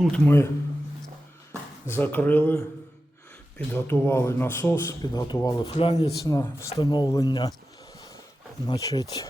Тут ми закрили, підготували насос, підготували флянець на встановлення. Значить,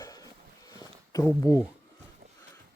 трубу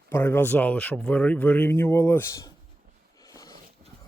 прив'язали, щоб вирівнювалась.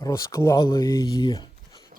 Розклали її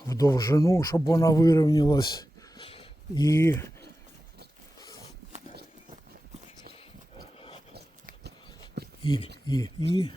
в довжину, щоб вона вирівнялась. І і, і, і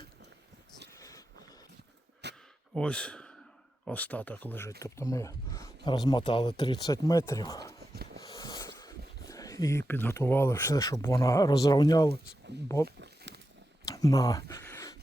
ось остаток лежить. Тобто ми розмотали 30 метрів і підготували все, щоб вона розрівнялась, бо на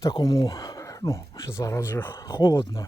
такому, ну, ще зараз вже холодно.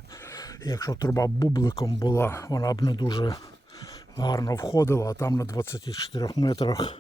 Якщо труба бубликом була, вона б не дуже гарно входила, а там на 24 метрах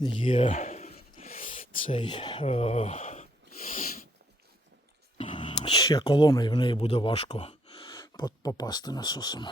є цей е, ще колона і в неї буде важко по- попасти насосом.